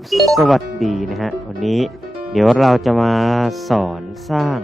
ับสวัสดีนะฮะ วันนี้เดี๋ยวเราจะมาสอนสร้าง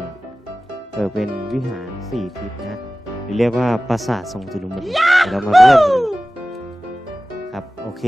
เออเป็นวิหารสี่ทิศนะหรือเรียกว่าปราสาททรงจุลุมณีเดี๋ยวเรามาเริ่มกันครับ โอเค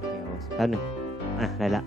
เดี๋ยวแป๊บหนึ่งอะ ได้ละ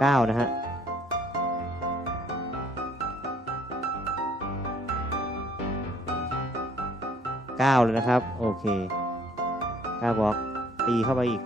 เก้านะฮะเก้าเลยนะครับ โอเคเก้าบล็อกตีเข้าไปอีก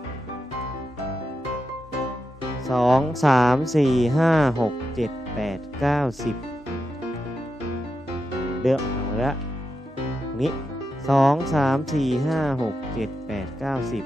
สองสามสี่ห้าหกเจ็ดแปดเก้าสิบเลือกเอาละตรงนี้สองสามสี่ห้าหกเจ็ดแปดเก้าสิบ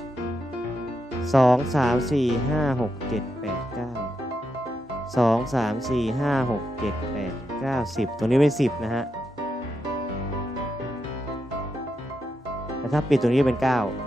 สองสามสี่ห้าหกเจ็ดแปดเก้าสองสามสี่ห้าหกเจ็ดแปดเก้าสิบตัวนี้เป็นสิบนะฮะแต่ถ้าปิดตัวนี้เป็น9โอ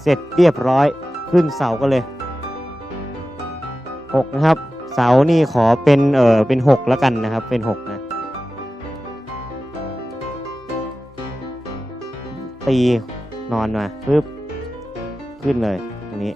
เสร็จเรียบร้อยขึ้นเสากันเลย 6 นะครับ เสานี่ขอเป็นเออเป็น 6 แล้วกันนะครับเป็น 6 นะ ตีนอนมาปึ๊บขึ้นเลยตรงนี้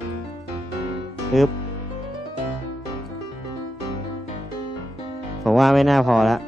ปึ๊บผมว่าไม่น่าพอแล้ว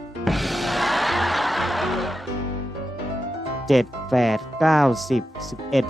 เจ็ดแปดเก้าสิบสิบเอ็ด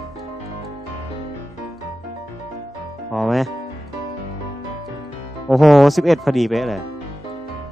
โอ้โหสิบเอ็ดพอดีเป๊ะเลย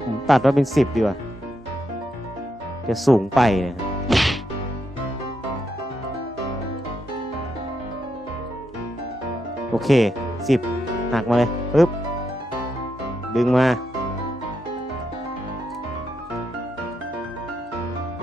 ผมตัดว่าเป็นสิบดีกว่า จะสูงไปเนะครับโอเคสิบหักมาเลยปึ๊บ ดึงมา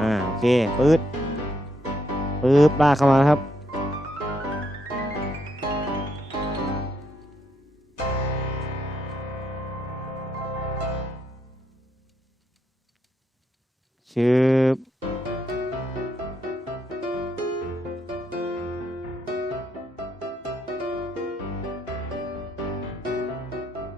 อ่า โอเค ปื๊ดปื๊บลากเข้ามาครับ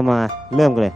เรามาเริ่มกันเลย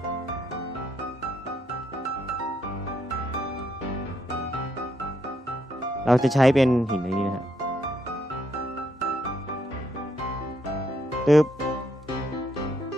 เราจะใช้เป็นหินอันนี้นะฮะตึ๊บ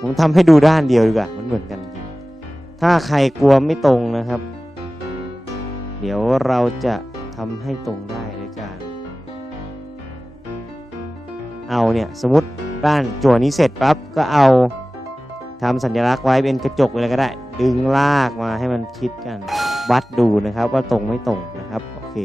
ผมทำให้ดูด้านเดียวดีกว่า มันเหมือนกันจริง ถ้าใครกลัวไม่ตรงนะครับ เดี๋ยวเราจะทำให้ตรงได้ด้วยการเอาเนี่ย สมมติด้านจั่วนี้เสร็จปั๊บก็เอา ทำสัญลักษณ์ไว้เป็นกระจกเลยก็ได้ ดึงลากมาให้มันคิดกัน วัดดูนะครับว่าตรงไม่ตรงนะครับโอเค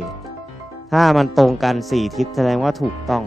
ถ้ามันตรงกันสี่ทิศแสดงว่าถูกต้อง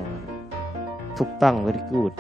ถูกต้อง very good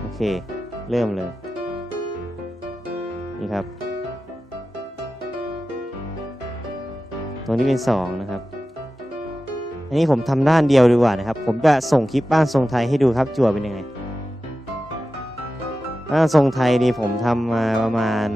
โอเค เริ่มเลย นี่ครับ ตัวนี้เป็นสองนะครับอันนี้ผมทำด้านเดียวดีกว่านะครับ ผมจะส่งคลิปบ้านทรงไทยให้ดูครับจั่วเป็นยังไง บ้าทรงไทยนี่ผมทำมาประมาณ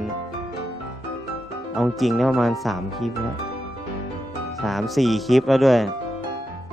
เอาจริงนะประมาณสามคลิปแล้วสามสี่คลิปแล้วด้วย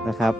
นะครับ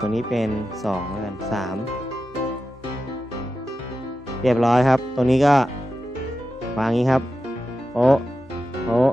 ตัวนี้เป็นสองแล้วกันสามเรียบร้อยครับตรงนี้ก็วางงี้ครับโอะโอะ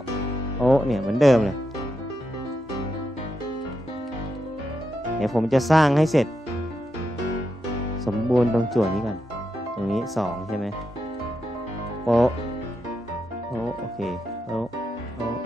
โอะเนี่ยเหมือนเดิมเลย เดี๋ยวผมจะสร้างให้เสร็จ มบูรณ์ตรงจั่วนี้ก่อน ตรงนี้สองใช่ไหมโอะโอะโอเคโอะโอะ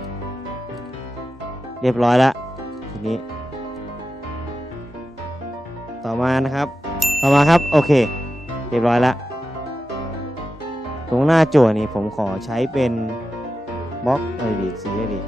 เรียบร้อยแล้วทีนี้ ต่อมานะครับ ต่อมาครับ โอเค เรียบร้อยแล้วตรงหน้าจั่วนี่ผมขอใช้เป็นบล็อกอะไรดีสีอะไรดี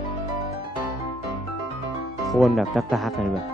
โทนแบบดักดักๆเลยแบบ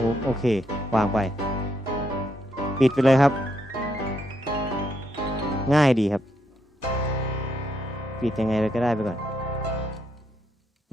โอโอเค วางไป ปิดไปเลยครับ ง่ายดีครับ ปิดยังไงไปก็ได้ไปก่อน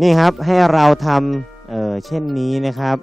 นี่ครับให้เราทำเออเช่นนี้นะครับ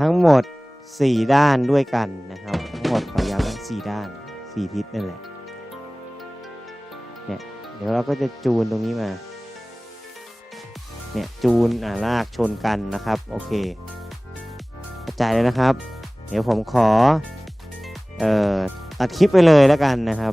ทั้งหมด 4 ด้านด้วยกันนะครับ ทั้งหมดขอย้ำนะ4ด้าน 4 ทิศนั่นแหละเนี่ยเดี๋ยวเราก็จะจูนตรงนี้มาเนี่ยจูนอ่าลากชนกันนะครับ โอเค เข้าใจแล้วนะครับ เดี๋ยวผมขอเอ่อตัดคลิปไปเลยแล้วกันนะครับ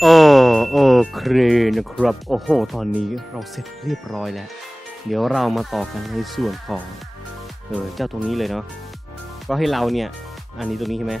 โอ้โอเคนะครับ โอ้โห ตอนนี้เราเสร็จเรียบร้อยแล้ว เดี๋ยวเรามาต่อกันในส่วนของเออเจ้าตรงนี้เลยเนาะก็ให้เราเนี่ย อันนี้ตรงนี้ใช่ไหม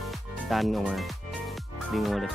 ดันออกมาดึงออกมาเลย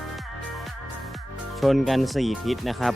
ชนกัน4ทิศนะครับ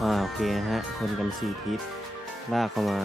อ่าโอเคนะฮะชนกัน4ทิศลากเข้ามา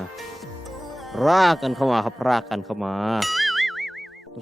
รากกันเข้ามาครับรากกันเข้ามา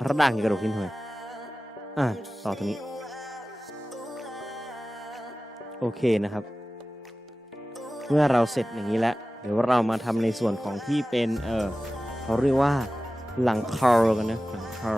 รากอย่างกระโดดขึ้นหน่อยอ่าต่อตรงนี้ โอเคนะครับ เมื่อเราเสร็จอย่างนี้แล้วเดี๋ยวเรามาทำในส่วนของที่เป็นเออเขาเรียกว่าหลังคากันนะหลังคา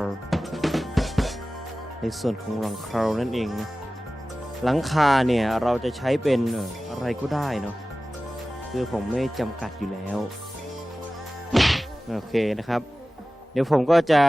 ในส่วนของหลังคานั่นเองนะหลังคาเนี่ยเราจะใช้เป็นเอออะไรก็ได้เนาะคือผมไม่จำกัดอยู่แล้ว โอเคนะครับ ดี๋ยวผมก็จะ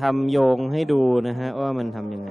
ทำโยงให้ดูนะฮะว่ามันทำยังไง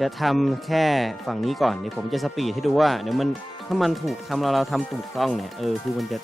จะทำแค่ฝั่งนี้ก่อนเดี๋ยวผมจะสปีดให้ดูว่าเดี๋ยวมันถ้ามันถูกทำเราเราทำถูกต้องเนี่ยเออคือมันจะ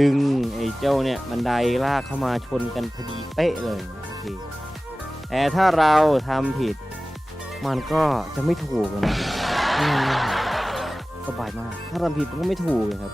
ดึงไอ้เจ้าเนี่ยบันไดลากเข้ามาชนกันพอดีเป๊ะเลยโอเคแต่ถ้าเราทำผิด มันก็จะไม่ถูกนะสบายมาก ถ้าทำผิดมันก็ไม่ถูกนะครับ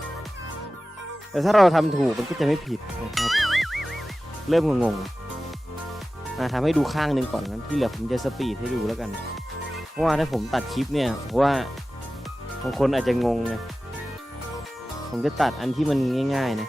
แต่ถ้าเราทำถูกมันก็จะไม่ผิดนะครับ เริ่มงงๆมาทำให้ดูข้างหนึ่งก่อนนั้นที่เหลือผมจะสปีดให้ดูแล้วกัน เพราะว่าถ้าผมตัดคลิปเนี่ยเพราะว่าบางคนอาจจะงงไงผมจะตัดอันที่มันง่ายๆนะ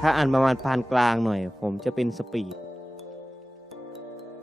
ถ้าอันประมาณปานกลางหน่อย ผมจะเป็นสปีด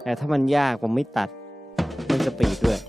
แต่ถ้ามันยากผมไม่ตัดไม่สปีดด้วย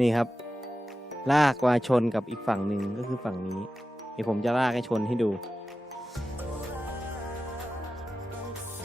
นี่ครับ ลากมาชนกับอีกฝั่งหนึ่งก็คือฝั่งนี้ เดี๋ยวผมจะลากให้ชนให้ดู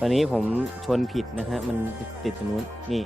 ตอนนี้ผมชนผิดนะฮะ มันติดตรงนู้น นี่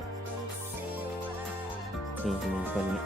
นี่ตัวนี้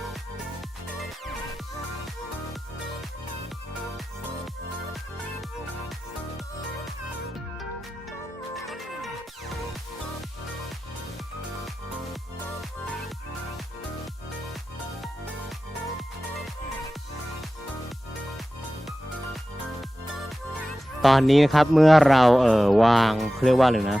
ตอนนี้นะครับเมื่อเราเอ่อวางเขาเรียกว่าอะไรนะ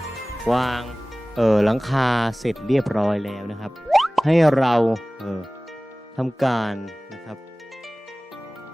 วางเออหลังคาเสร็จเรียบร้อยแล้วนะครับ ให้เราเอ่อทำการนะครับ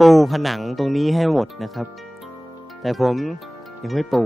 ปูผนังตรงนี้ให้หมดนะครับ แต่ผมยังไม่ปู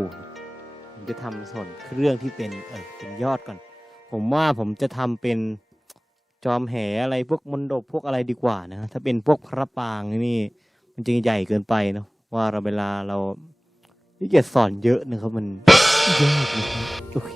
ผมจะทำส่วนเครื่องที่เป็นเออเป็นยอดก่อน ผมว่าผมจะทำเป็นจอมแหอะไรพวกมนดบพวกอะไรดีกว่านะถ้าเป็นพวกพระปรางนี่ มันจะใหญ่เกินไปเนาะว่าเราเวลาเรา นี่เกียจสอนเยอะนะครับมันยากนะครับโอเค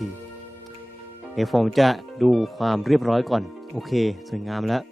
เดี๋ยวผมจะดูความเรียบร้อยก่อน โอเค สวยงามแล้ว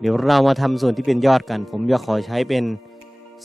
เดี๋ยวเรามาทำส่วนที่เป็นยอดกัน ผมจะขอใช้เป็น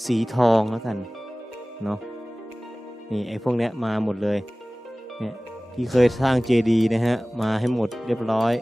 สีทองแล้วกันเนาะนี่ไอ้พวกเนี้ยมาหมดเลยเนี่ยที่เคยสร้างเจดีย์นะฮะมาให้หมดเรียบร้อย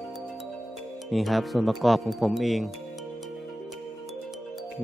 นี่ครับ ส่วนประกอบของผมเอง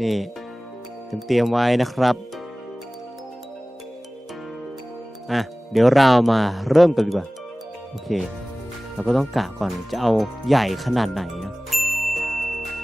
นี่เตรียมไว้นะครับ อะเดี๋ยวเรามาเริ่มกันดีกว่า โอเค เราก็ต้องกะก่อนจะเอาใหญ่ขนาดไหนนะ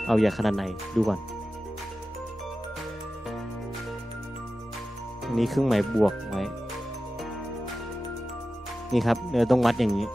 เอาใหญ่ขนาดไหนดูก่อน อันนี้เครื่องหมายบวกไว้ นี่ครับเดี๋ยวต้องวัดอย่างนี้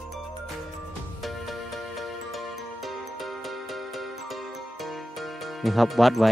นี่ครับวัดไว้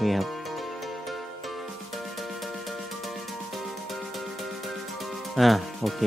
นี่ครับ อ่าโอเค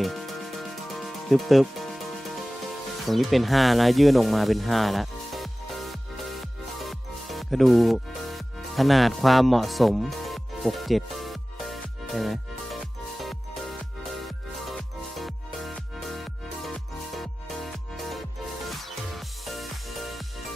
ตึ๊บตึ๊บตรงนี้เป็นห้าแล้วยื่นออกมาเป็นห้าแล้วก็ดูขนาดความเหมาะสมหกเจ็ดใช่ไหม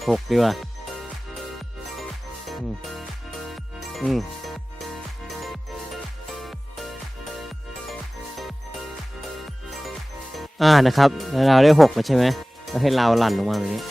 หกดีกว่า อืม อืม อ่านะครับ แล้วเราได้หกแล้วใช่ไหมแล้วให้เราหลั่นลงมาแบบนี้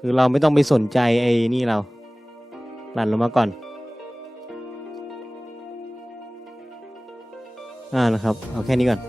คือเราไม่ต้องไปสนใจไอ้นี่เรา หลั่นลงมาก่อน อ่านะครับ เอาแค่นี้ก่อน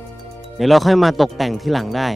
เดี๋ยวเราค่อยมาตกแต่งที่หลังได้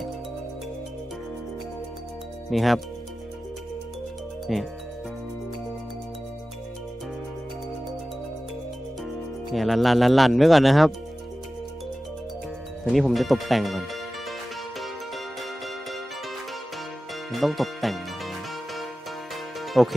นี่ครับนี่ เนี่ยลันลันลันลันไว้ก่อนนะครับทีนี้ผมจะตกแต่งก่อน มันต้องตกแต่ง โอเค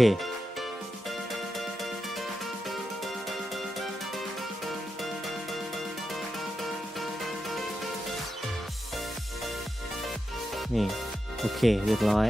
นี่ โอเค เรียบร้อย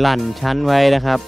หลั่นชั้นไว้นะครับ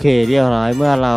เคเรียบร้อยเมื่อเรา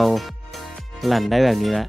หลั่นได้แบบนี้แล้ว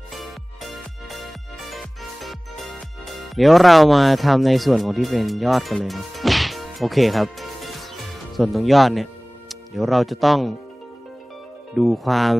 เดี๋ยวเรามาทำในส่วนของที่เป็นยอดกันเลยเนาะโอเคครับ ส่วนตรงยอดเนี่ย เดี๋ยวเราจะต้องดูความ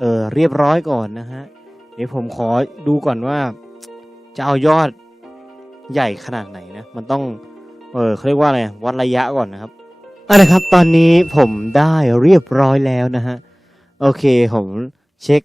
เออเรียบร้อยก่อนนะฮะเดี๋ยวผมขอดูก่อนว่าจะเอายอดใหญ่ขนาดไหนนะ มันต้องเออเขาเรียกว่าอะไรวัดระยะก่อนนะครับเอาละครับ ตอนนี้ผมได้เรียบร้อยแล้วนะฮะ โอเค ผมเช็ค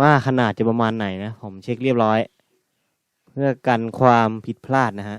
ว่าขนาดจะประมาณไหนนะ ผมเช็คเรียบร้อย เพื่อกันความผิดพลาดนะฮะ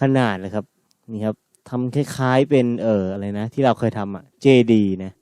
ขนาดเลยครับ นี่ครับทำคล้ายๆเป็นเอออะไรนะ ที่เราเคยทำอะ JD นะ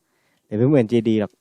แต่ไม่เหมือน JD หรอก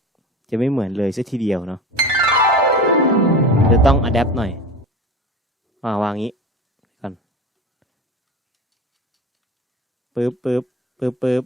จะไม่เหมือนเลยสักทีเดียวเนาะจะต้องอัดแอปหน่อยอ่าวางงี้ก่อนปึ๊บปึ๊บปึ๊บปึ๊บ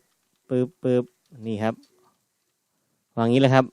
ปึ๊บปึ๊บนี่ครับ วางงี้เลยครับ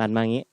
รันมางี้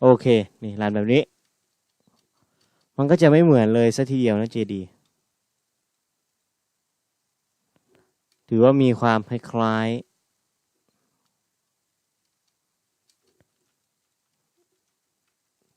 โอเค นี่รันแบบนี้ มันก็จะไม่เหมือนเลยสักทีเดียวนะ JD ถือว่ามีความคล้าย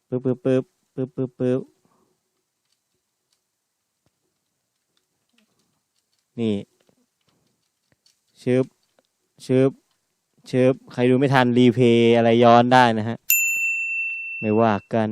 ปึ๊บปึ๊บปึ๊บปึ๊บปึ๊บปึ๊บนี่ชึบ ชึบชึบใครดูไม่ทันรีเพย์อะไรย้อนได้นะฮะ ไม่ว่ากัน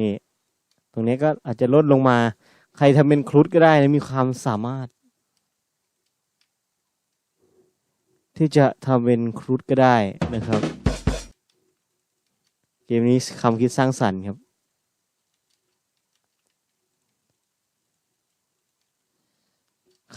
นี่ ตรงนี้ก็อาจจะลดลงมา ใครทำเป็นครุฑก็ได้นะมีความสามารถ ที่จะทำเป็นครุฑก็ได้นะครับ เกมนี้คำคิดสร้างสรรค์ครับ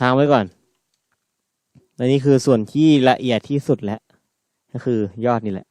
ค้างไว้ก่อนและนี่คือส่วนที่ละเอียดที่สุดแล้ว ก็คือยอดนี่แหละ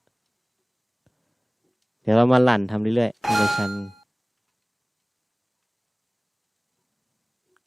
เดี๋ยวเรามาหลั่นทำเรื่อยๆทีละชั้น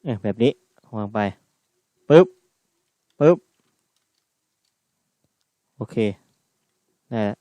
เนี่ยแบบนี้วางไปปึ๊บปึ๊บโอเคได้แล้ว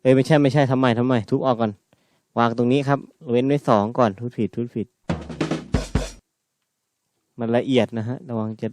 เอ้ยไม่ใช่ไม่ใช่ทำไมทำไมทุบออกก่อน วางตรงนี้ครับ เว้นไว้สองก่อนทุบผิดทุบผิด มันละเอียดนะฮะ ระวังจะ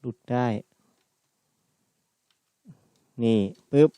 หลุดได้ นี่ปึ๊บ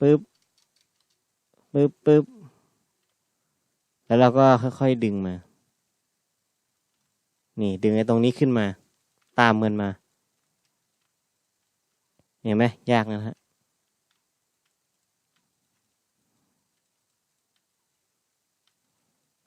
ปึ๊บปึ๊บปึ๊บแล้วเราก็ค่อยๆดึงมา นี่ดึงไอ้ตรงนี้ขึ้นมา ตามมันมา เห็นไหมยากนะฮะ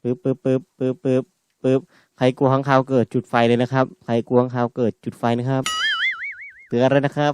ปึ๊บปึ๊บปึ๊บปึ๊บปึ๊บปึ๊บใครกลัวข้างคาวเกิดจุดไฟเลยนะครับ ใครกลัวข้างคาวเกิดจุดไฟนะครับเตือนเลยนะครับ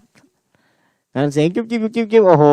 งานเสียงจิ๊บจิ๊บจิ๊บจิ๊บโอ้โห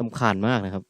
สำคัญมากนะครับ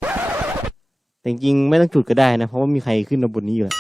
แต่จริงไม่ต้องจุดก็ได้นะ เพราะว่ามีใครขึ้นมาบนนี้อยู่แล้ว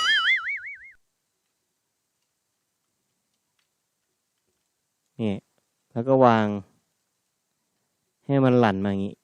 นี่แล้วก็วาง ให้มันหลั่นมาอย่างนี้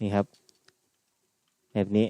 นี่ครับ แบบนี้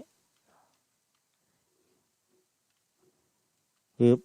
ปึ๊บ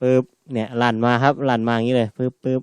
ปึ๊บเนี่ยหลั่นมาครับหลั่นมาอย่างนี้เลยปึ๊บปึ๊บ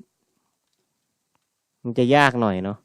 มันจะยากหน่อยเนาะ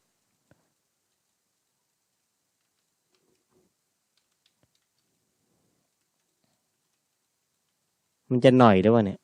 มันจะหน่อยด้วยวะเนี่ย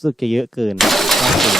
สึกจะเยอะเกินมากเกิน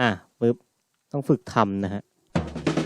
อะปึ๊บ ต้องฝึกทำนะฮะ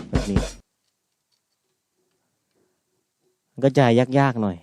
แบบนี้ มัน ก็จะยากๆหน่อย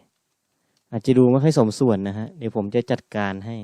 อาจจะดูไม่ค่อยสมส่วนนะฮะ เดี๋ยวผมจะจัดการให้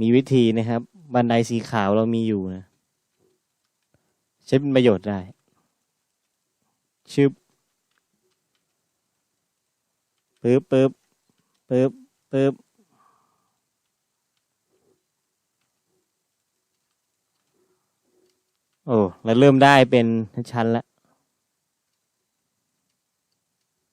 มีวิธีนะครับ บันไดสีขาวเรามีอยู่นะใช้เป็นประโยชน์ได้ ชึบปึ๊บปึ๊บปึ๊บปึ๊บ โอ้แล้วเริ่มได้เป็นชั้นล้ว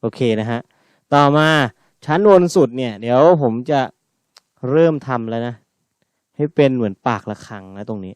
โอเคนะฮะ ต่อมาชั้นบนสุดเนี่ย เดี๋ยวผมจะเริ่มทำแล้วนะ ให้เป็นเหมือนปากระฆังนะตรงนี้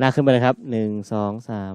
ลากขึ้นไปเลยครับ หนึ่ง สอง สาม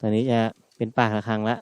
ตอนนี้จะเป็นปากระฆังแล้ว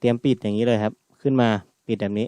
เตรียมปิดอย่างนี้เลยครับ ขึ้นมาปิดแบบนี้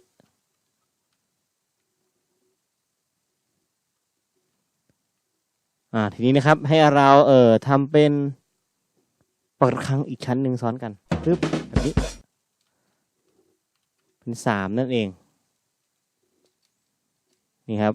อ่าทีนี้นะครับให้เราเอ่อทำเป็นปากระฆังอีกชั้นหนึ่งซ้อนกันปึ๊บแบบนี้ เป็นสามนั่นเอง นี่ครับ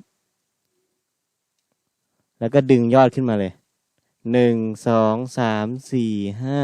แล้วก็ดึงยอดขึ้นมาเลยหนึ่งสองสามสี่ห้า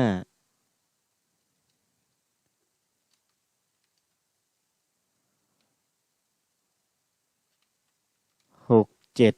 หก เจ็ด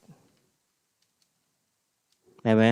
ได้ไหม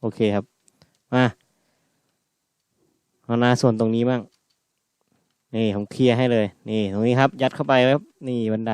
โอเคครับ มาเอาหน้าส่วนตรงนี้บ้าง นี่ผมเคลียร์ให้เลย นี่ตรงนี้ครับ ยัดเข้าไปครับ นี่บันได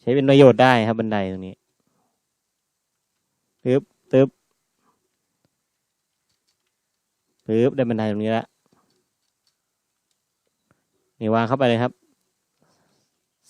ใช้เป็นประโยชน์ได้ครับบันไดตรงนี้ตึ๊บตึ๊บตึ๊บได้บันไดตรงนี้ละนี่วางเข้าไปเลยครับ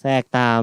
แทรกตาม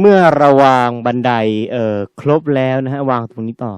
เมื่อเราวางบันไดเอ่อครบแล้วนะฮะวางตรงนี้ต่อ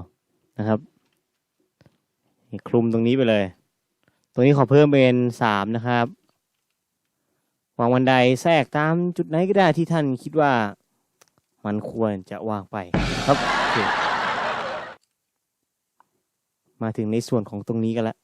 นะครับคลุมตรงนี้ไปเลย ตรงนี้ขอเพิ่มเป็นสามนะครับ วางบันไดแทรกตามจุดไหนก็ได้ที่ท่านคิดว่ามันควรจะวางไปครับ มาถึงในส่วนของตรงนี้กันละ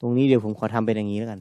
ตรงนี้เดี๋ยวผมขอทำเป็นอย่างนี้แล้วกัน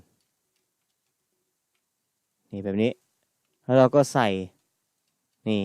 นี่แบบนี้ แล้วเราก็ใส่ นี่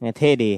เนี่ยเท่ดี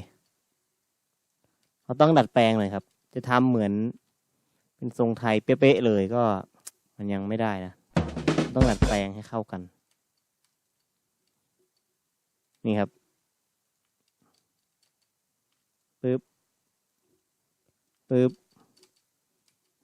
เราต้องดัดแปลงเลยครับ จะทำเหมือนเป็นทรงไทยเป๊ะๆเลยก็มันยังไม่ได้นะ ต้องดัดแปลงให้เข้ากัน นี่ครับปึ๊บปึ๊บ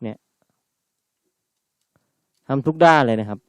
เนี่ย ทำทุกด้านเลยนะครับ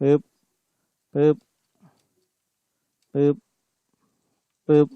ปึ๊บปึ๊บปึ๊บปึ๊บ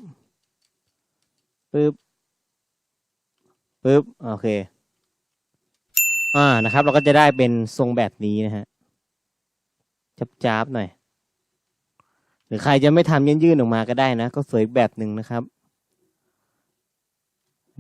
ปึ๊บปึ๊บโอเค อ่านะครับ เราก็จะได้เป็นทรงแบบนี้นะฮะจับจับๆหน่อย หรือใครจะไม่ทำยื่นๆออกมาก็ได้นะ ก็สวยแบบหนึ่งนะครับ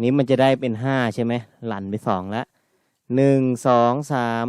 นี้มันจะได้เป็นห้าใช่ไหมหลั่นไปสองละหนึ่งสองสาม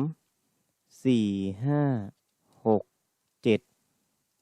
สี่ห้าหกเจ็ด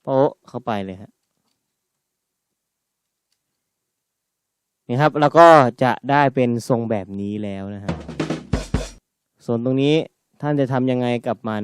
โป๊ะเข้าไปเลยฮะนี่ครับแล้วก็จะได้เป็นทรงแบบนี้แล้วนะฮะส่วนตรงนี้ท่านจะทำยังไงกับมัน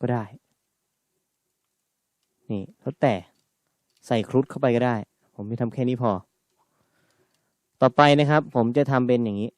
ก็ได้ นี่แล้วแต่ใส่ครุฑเข้าไปก็ได้ ผมจะทำแค่นี้พอ ต่อไปนะครับ ผมจะทำเป็นอย่างนี้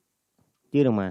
ยืดออกมา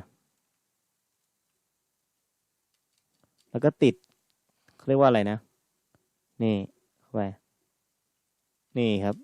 แล้วก็ติดเรียกว่าอะไรนะ นี่เข้าไปนี่ครับ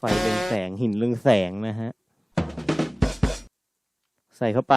ไฟเป็นแสงหินเรืองแสงนะฮะ ใส่เข้าไป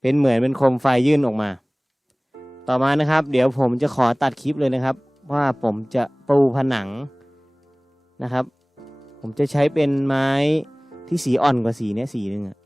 เป็นเหมือนเป็นโคมไฟยื่นออกมา ต่อมานะครับ เดี๋ยวผมจะขอตัดคลิปเลยนะครับ ว่าผมจะปูผนังนะครับ ผมจะใช้เป็นไม้ที่สีอ่อนกว่าสีเนี้ยสีหนึงอะ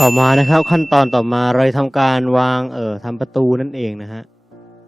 ต่อมานะครับขั้นตอนต่อมาเราจะทำการวางเอ่อทำประตูนั่นเองนะฮะ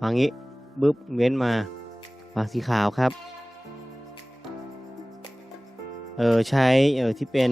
วางงี้บึ๊บเว้นมาวางสีขาวครับเออใช้เออที่เป็น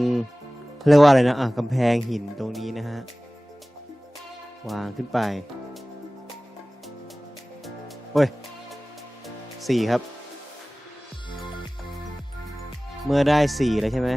เรียกว่าอะไรนะอะกำแพงหินตรงนี้นะฮะวางขึ้นไปโอ้ย สี่ครับ เมื่อได้สี่แล้วใช่ไหม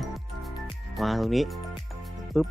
มาตรงนี้ปึ๊บ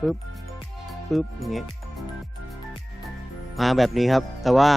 ปึ๊บปึ๊บอย่างเงี้ยมาแบบนี้ครับ แต่ว่า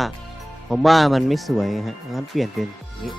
ผมว่ามันไม่สวยฮะงั้นเปลี่ยนเป็นนี้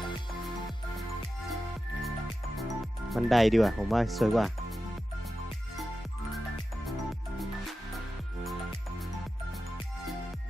บันไดดีกว่า ผมว่าสวยกว่า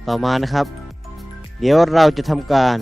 ต่อมานะครับ เดี๋ยวเราจะทำการ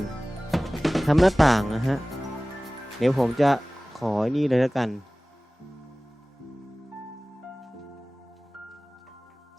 ทำหน้าต่างนะฮะ เดี๋ยวผมจะขอนี่เลยแล้วกัน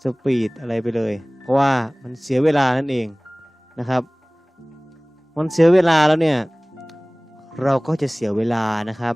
สปีดอะไรไปเลย เพราะว่ามันเสียเวลานั่นเองนะครับ มันเสียเวลาแล้วเนี่ย เราก็จะเสียเวลานะครับ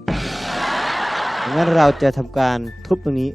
งั้นเราจะทำการทุบตรงนี้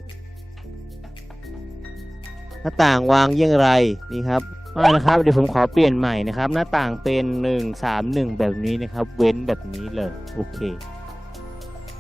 หน้าต่างวางเยี่ยงไรนี่ครับ มานะครับเดี๋ยวผมขอเปลี่ยนใหม่นะครับ หน้าต่างเป็น 1 3 1 แบบนี้นะครับ เว้นแบบนี้เลยโอเค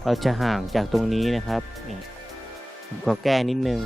เราจะห่างจากตรงนี้นะครับนี่ผมขอแก้นิดนึง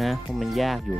นะเพราะมันยากอยู่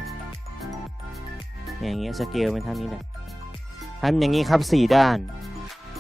อย่างเงี้ยสเกลเป็นเท่านี้แหละทำอย่างนี้ครับสี่ด้าน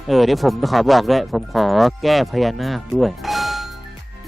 เออเดี๋ยวผมจะขอบอกด้วย ผมขอแก้พญานาคด้วย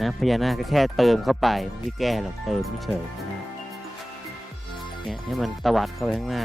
นะพญานาคก็แค่เติมเข้าไปไม่ใช่แก้หรอกเติมไม่เฉยนะ เนี่ยให้มันตวัดเข้าไปข้างหน้า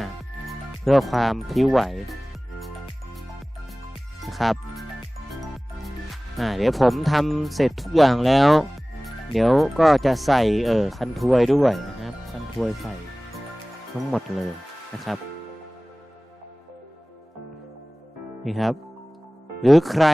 เพื่อความพลิ้วไหวนะครับอ่าเดี๋ยวผมทำเสร็จทุกอย่างแล้ว เดี๋ยวก็จะใส่เออคันถ้วยด้วยนะครับคันถ้วยใส่ทั้งหมดเลยนะครับนี่ครับ หรือใคร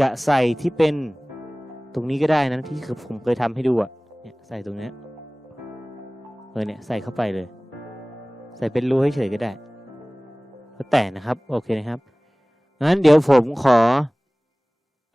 จะใส่ที่เป็นตรงนี้ก็ได้นะที่คือผมเคยทำให้ดูอะเนี่ยใส่ตรงนี้ ออเนี่ยใส่เข้าไปเลย ใส่เป็นรูให้เฉยก็ได้แล้วแต่นะครับโอเคนะครับงั้นเดี๋ยวผมขอ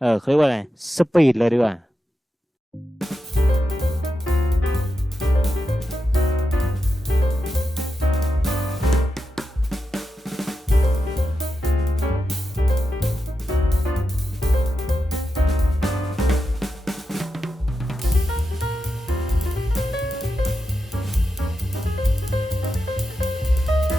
เออเขาเรียกว่าอะไรสปีดเลยดีกว่า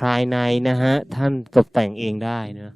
ภายในนะฮะ ท่านตกแต่งเองได้นะ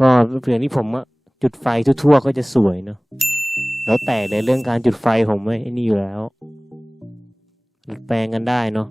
ก็เพียงที่ผมอะจุดไฟทั่วๆก็จะสวยเนาะแล้วแต่เลยเรื่องการจุดไฟผมไม่ไอ้นี่อยู่แล้วแปลงกันได้เนาะ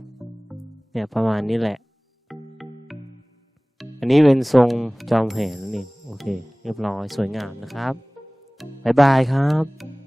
เนี่ยประมาณนี้แหละ อันนี้เป็นทรงจอมแหนนั่นเองโอเค เรียบร้อยสวยงามนะครับ บ๊ายบายครับ